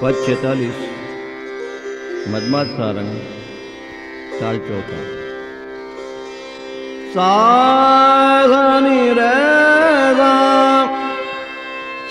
पद छतालीस मदमात सारंग ताल चौथा साधनि रे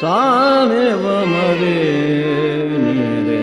साने वमरे निरे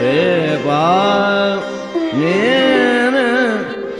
रे पा ने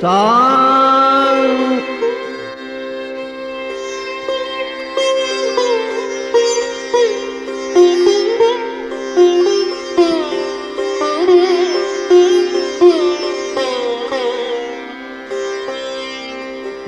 सा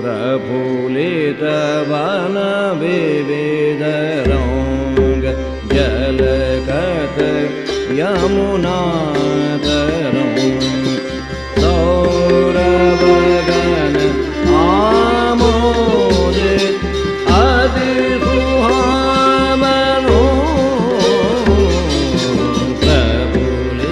प्रभुलितवान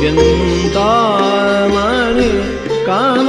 चिन्तामणि काम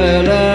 la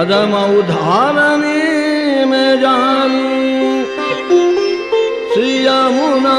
कदम उधारने में जानी श्री यमुना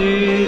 जी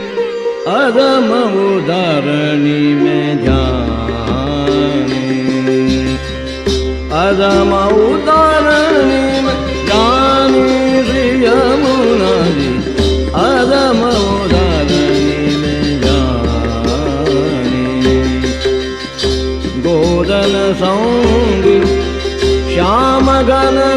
अदम उधरणी में जानी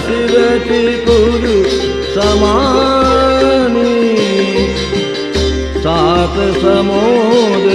शिवती गुरु समानी। सात समोद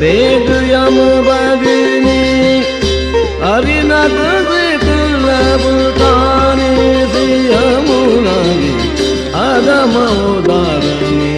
वेद यम भगिनी। हरिनत तुलभूतानी सिंह मुनी अदमोदारणी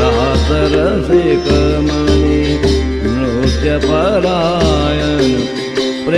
रात रसिक मनी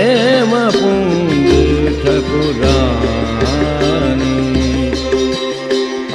ध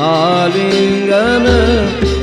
आलिङ्गन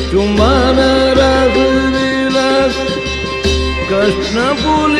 सुमन रघुविल कृष्णपुल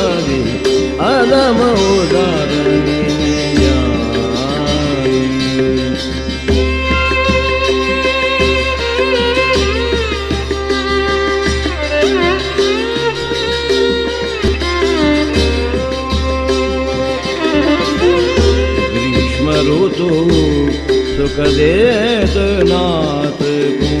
સુખ દેત નાથ કું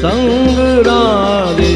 સંગ રાધિકારાની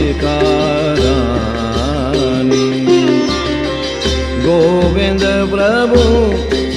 ગોવિંદ પ્રભુ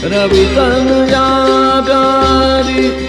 રવિ તનયા પ્યારી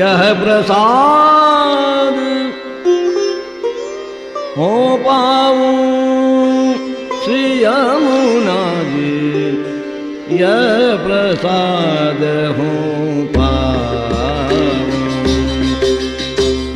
यह प्रसाद हो पाऊ श्री यमुना जी, यह प्रसाद हो पाऊँ।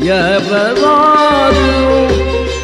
यह प्रसाद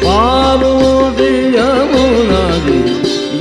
पाऊँ श्री यमुना जी,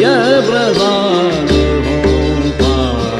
यह प्रसाद हो पाऊँ।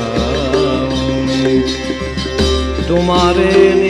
तुम्हारे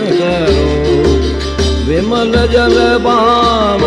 विमल जल बाम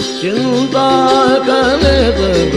चिंता करे सब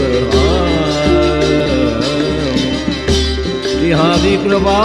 तिहारी कृपा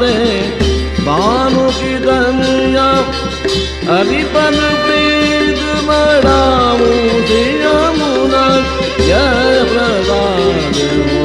दे भानु की धनिया हरिपन प्रीत मड़ाऊ यमुना जय प्रसाद हो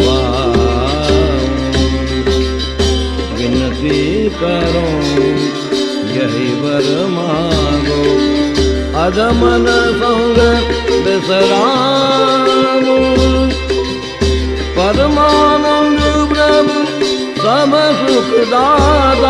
पाऊं। विनती करो यही वर मांगो ಆಗಮನ ಸೌರ ಬೆಸರಾನು ಪರಮಾನಂದ ಪ್ರಭು ಸಮ ಸುಖದಾದ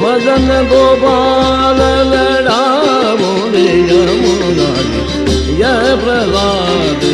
ಮದನ ಗೋಪಾಲ ಲಡಾಮು ಯಮುನಾರಿ ಯ ಪ್ರಹ್ಲಾದ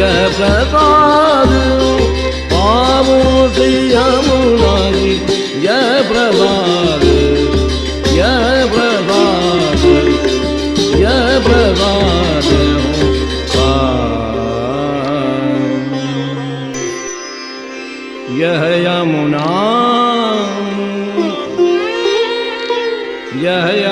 ಯ ಪ್ರಸಾದ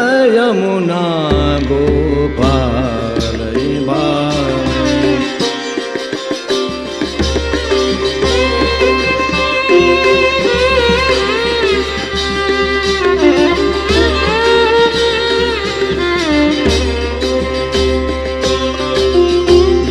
યમુના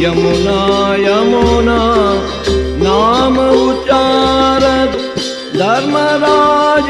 યમુના યમુના નામ ઉચ્ચારત ધર્મરાજ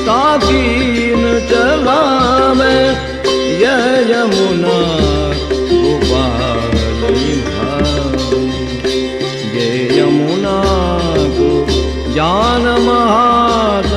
સાધીન ચલા યમુના ગોપાલી ભાવે જય યમુના ગો જાન મહાર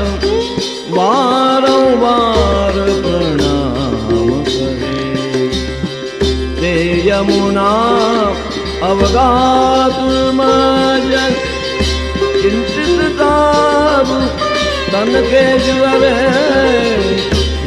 તન કે જવે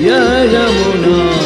યમુના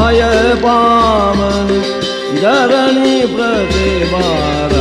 પાય પામન ધરણી પ્રતિભારા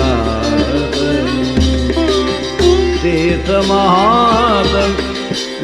શેષ મહાતમ,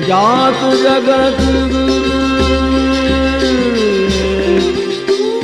જાત જગત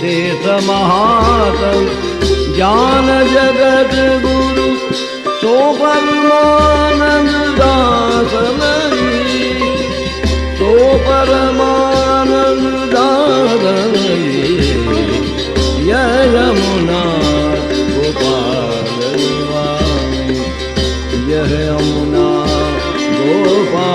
શેષ મહાતમ, જ્ઞાન જગત ગુરુ. સોપરમાનંદ દાસ